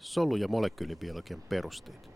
solu- ja molekyylibiologian perusteet.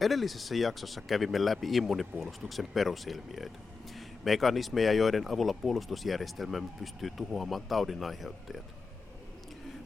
Edellisessä jaksossa kävimme läpi immunipuolustuksen perusilmiöitä. Mekanismeja, joiden avulla puolustusjärjestelmämme pystyy tuhoamaan taudin aiheuttajat.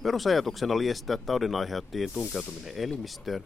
Perusajatuksena oli estää taudin aiheuttajien tunkeutuminen elimistöön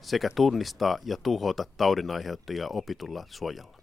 sekä tunnistaa ja tuhota taudin aiheuttajia opitulla suojalla.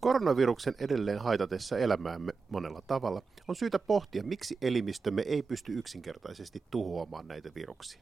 Koronaviruksen edelleen haitatessa elämäämme monella tavalla on syytä pohtia, miksi elimistömme ei pysty yksinkertaisesti tuhoamaan näitä viruksia.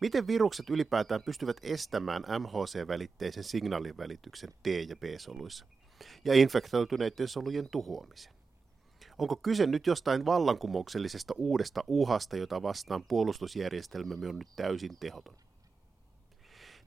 Miten virukset ylipäätään pystyvät estämään MHC-välitteisen signaalin välityksen T- ja B-soluissa ja infektoituneiden solujen tuhoamisen? Onko kyse nyt jostain vallankumouksellisesta uudesta uhasta, jota vastaan puolustusjärjestelmämme on nyt täysin tehoton?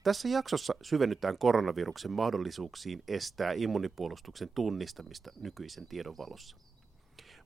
Tässä jaksossa syvennytään koronaviruksen mahdollisuuksiin estää immunipuolustuksen tunnistamista nykyisen tiedon valossa.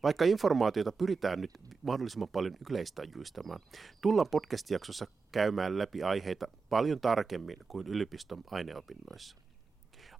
Vaikka informaatiota pyritään nyt mahdollisimman paljon yleistajuistamaan, tullaan podcast-jaksossa käymään läpi aiheita paljon tarkemmin kuin yliopiston aineopinnoissa.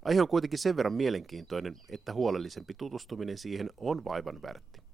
Aihe on kuitenkin sen verran mielenkiintoinen, että huolellisempi tutustuminen siihen on vaivan värtti.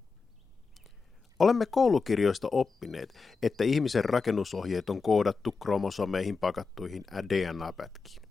Olemme koulukirjoista oppineet, että ihmisen rakennusohjeet on koodattu kromosomeihin pakattuihin DNA-pätkiin.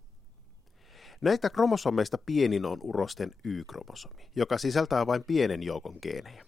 Näitä kromosomeista pienin on urosten Y-kromosomi, joka sisältää vain pienen joukon geenejä.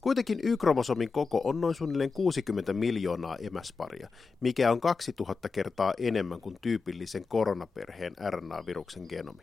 Kuitenkin Y-kromosomin koko on noin suunnilleen 60 miljoonaa emäsparia, mikä on 2000 kertaa enemmän kuin tyypillisen koronaperheen RNA-viruksen genomi.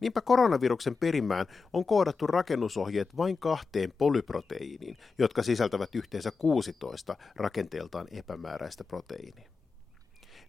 Niinpä koronaviruksen perimään on koodattu rakennusohjeet vain kahteen polyproteiiniin, jotka sisältävät yhteensä 16 rakenteeltaan epämääräistä proteiinia.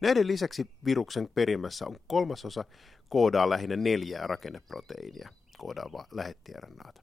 Näiden lisäksi viruksen perimässä on kolmasosa koodaa lähinnä neljää rakenneproteiinia koodaavaa lähettiRNAta.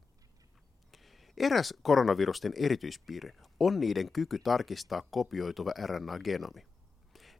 Eräs koronavirusten erityispiirre on niiden kyky tarkistaa kopioituva RNA-genomi.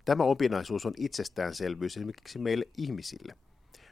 Tämä opinaisuus on itsestäänselvyys esimerkiksi meille ihmisille,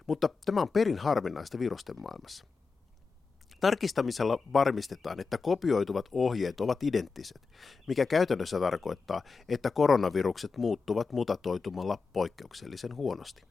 mutta tämä on perin harvinaista virusten maailmassa. Tarkistamisella varmistetaan, että kopioituvat ohjeet ovat identtiset, mikä käytännössä tarkoittaa, että koronavirukset muuttuvat mutatoitumalla poikkeuksellisen huonosti.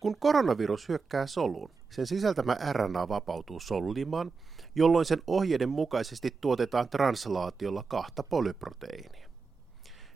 Kun koronavirus hyökkää soluun, sen sisältämä RNA vapautuu solulimaan, jolloin sen ohjeiden mukaisesti tuotetaan translaatiolla kahta polyproteiinia.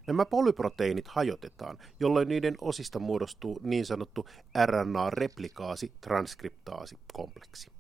Nämä polyproteiinit hajotetaan, jolloin niiden osista muodostuu niin sanottu RNA-replikaasi-transkriptaasi-kompleksi.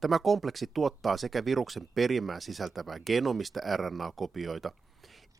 Tämä kompleksi tuottaa sekä viruksen perimää sisältävää genomista RNA-kopioita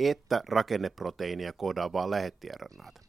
että rakenneproteiinia koodaavaa lähetti-RNAta.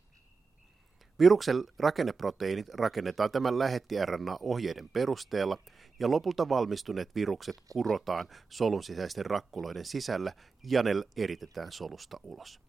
Viruksen rakenneproteiinit rakennetaan tämän lähetti-RNA-ohjeiden perusteella ja lopulta valmistuneet virukset kurotaan solun sisäisten rakkuloiden sisällä ja ne eritetään solusta ulos.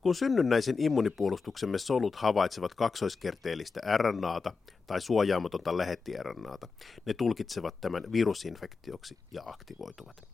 Kun synnynnäisen immunipuolustuksemme solut havaitsevat kaksoiskerteellistä RNAta tai suojaamatonta lähetti-RNAta, ne tulkitsevat tämän virusinfektioksi ja aktivoituvat.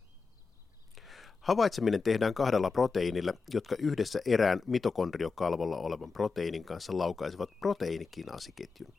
Havaitseminen tehdään kahdella proteiinilla, jotka yhdessä erään mitokondriokalvolla olevan proteiinin kanssa laukaisevat proteiinikinaasiketjun,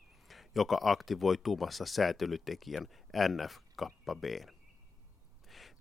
joka aktivoi tumassa säätelytekijän NF-kappa B.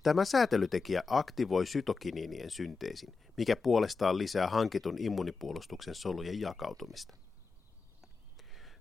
Tämä säätelytekijä aktivoi sytokiniinien synteesin, mikä puolestaan lisää hankitun immunipuolustuksen solujen jakautumista.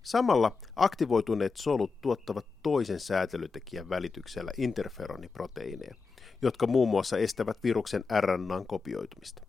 Samalla aktivoituneet solut tuottavat toisen säätelytekijän välityksellä interferoniproteiineja, jotka muun muassa estävät viruksen RNAn kopioitumista.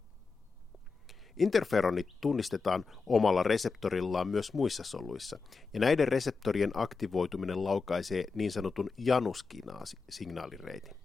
Interferonit tunnistetaan omalla reseptorillaan myös muissa soluissa, ja näiden reseptorien aktivoituminen laukaisee niin sanotun januskinaasi-signaalireitin,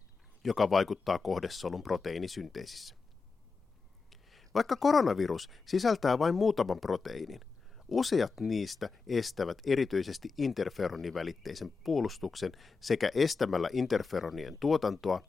joka vaikuttaa kohdesolun proteiinisynteesissä. Vaikka koronavirus sisältää vain muutaman proteiinin, useat niistä estävät erityisesti interferonivälitteisen puolustuksen sekä estämällä interferonien tuotantoa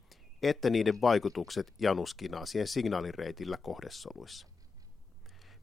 että niiden vaikutukset januskinaasien signaalireitillä kohdesoluissa.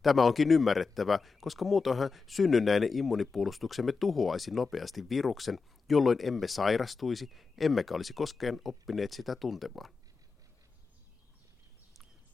Tämä onkin ymmärrettävä, koska muutoinhan synnynnäinen immunipuolustuksemme tuhoaisi nopeasti viruksen, jolloin emme sairastuisi, emmekä olisi koskaan oppineet sitä tuntemaan.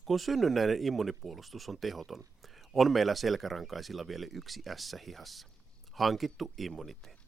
Kun synnynnäinen immunipuolustus on tehoton, on meillä selkärankaisilla vielä yksi ässä hihassa. Hankittu immuniteetti.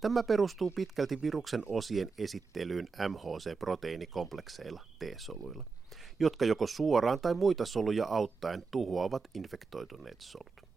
Tämä perustuu pitkälti viruksen osien esittelyyn MHC-proteiinikomplekseilla T-soluilla, jotka joko suoraan tai muita soluja auttaen tuhoavat infektoituneet solut.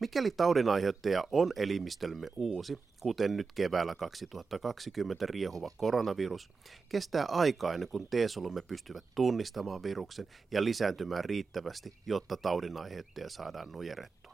Mikäli taudinaiheuttaja on elimistöllemme uusi, kuten nyt keväällä 2020 riehuva koronavirus, kestää aikaa ennen kuin T-solumme pystyvät tunnistamaan viruksen ja lisääntymään riittävästi, jotta taudinaiheuttaja saadaan nujerettua.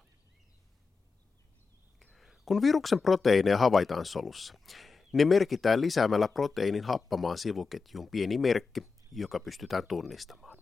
Kun viruksen proteiineja havaitaan solussa, ne merkitään lisäämällä proteiinin happamaan sivuketjuun pieni merkki, joka pystytään tunnistamaan.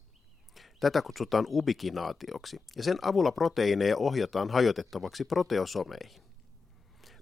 Tätä kutsutaan ubikinaatioksi, ja sen avulla proteiineja ohjataan hajotettavaksi proteosomeihin.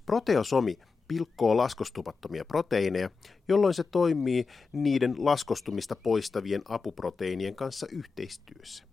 Proteosomi pilkkoo laskostumattomia proteiineja, jolloin se toimii niiden laskostumista poistavien apuproteiinien kanssa yhteistyössä.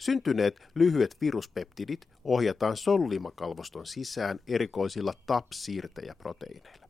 Syntyneet lyhyet viruspeptidit ohjataan solulimakalvoston sisään erikoisilla TAP-siirtäjäproteiineilla.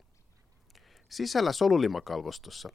Sisällä solulimakalvostossa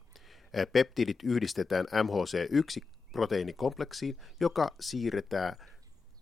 peptidit yhdistetään MHC1 proteiinikompleksiin, joka siirretään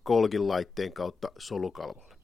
Kolgin laitteen kautta solukalvolle.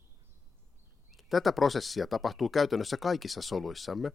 Tätä prosessia tapahtuu käytännössä kaikissa soluissamme,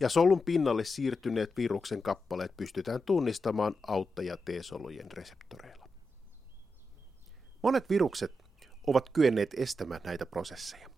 ja solun pinnalle siirtyneet viruksen kappaleet pystytään tunnistamaan auttaja T-solujen reseptoreilla. Monet virukset ovat kyenneet estämään näitä prosesseja.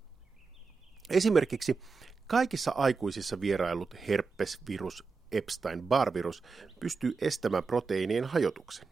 Esimerkiksi kaikissa aikuisissa vierailut herpesvirus Epstein-Barr-virus pystyy estämään proteiinien hajotuksen.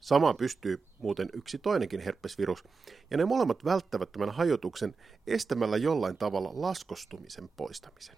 Samaan pystyy muuten yksi toinenkin herpesvirus, ja ne molemmat välttävät tämän hajotuksen estämällä jollain tavalla laskostumisen poistamisen.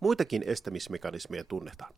Muitakin estämismekanismeja tunnetaan.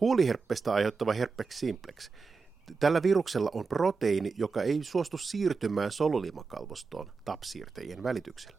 Huuliherppestä aiheuttava herpes simplex. Tällä viruksella on proteiini, joka ei suostu siirtymään solulimakalvostoon tapsiirtejen välityksellä.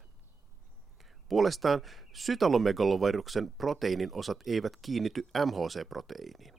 Puolestaan sytalomegaloviruksen proteiinin osat eivät kiinnity MHC-proteiiniin.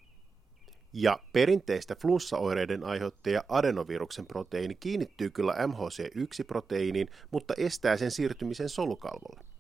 Ja perinteistä flunssaoireiden aiheuttaja adenoviruksen proteiini kiinnittyy kyllä MHC1-proteiiniin, mutta estää sen siirtymisen solukalvolle.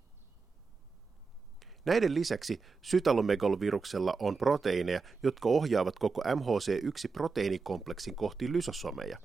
Näiden lisäksi sytalomegaloviruksella on proteiineja, jotka ohjaavat koko MHC1-proteiinikompleksin kohti lysosomeja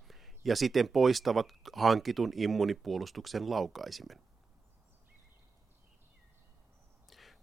ja siten poistavat hankitun immunipuolustuksen laukaisimen.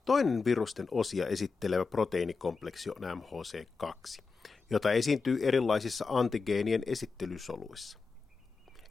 Toinen virusten osia esittelevä proteiinikompleksi on MHC2 jota esiintyy erilaisissa antigeenien esittelysoluissa.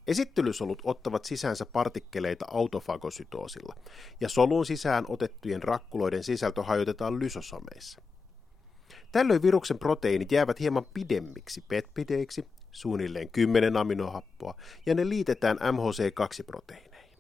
Esittelysolut ottavat sisäänsä partikkeleita autofagosytoosilla, ja solun sisään otettujen rakkuloiden sisältö hajotetaan lysosomeissa. Tällöin viruksen proteiinit jäävät hieman pidemmiksi petpideiksi, suunnilleen 10 aminohappoa, ja ne liitetään MHC2-proteiineihin.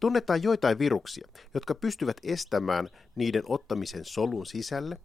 Tunnetaan joitain viruksia, jotka pystyvät estämään niiden ottamisen solun sisälle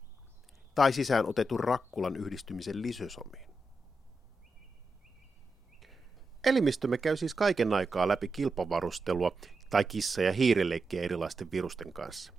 tai sisään otetun rakkulan yhdistymisen lisosomiin. Elimistömme käy siis kaiken aikaa läpi kilpavarustelua tai kissa- ja hiirileikkiä erilaisten virusten kanssa.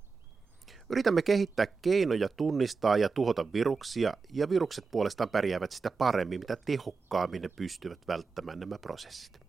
Yritämme kehittää keinoja tunnistaa ja tuhota viruksia, ja virukset puolestaan pärjäävät sitä paremmin, mitä tehokkaammin ne pystyvät välttämään nämä prosessit.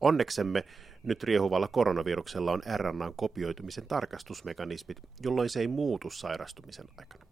Onneksemme nyt riehuvalla koronaviruksella on RNAn kopioitumisen tarkastusmekanismit, jolloin se ei muutu sairastumisen aikana.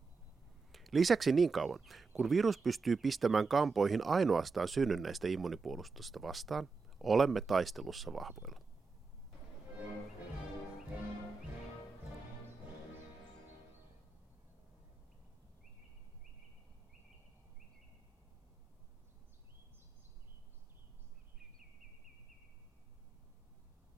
Lisäksi niin kauan, kun virus pystyy pistämään kampoihin ainoastaan synnynnäistä immunipuolustusta vastaan, olemme taistelussa vahvoilla.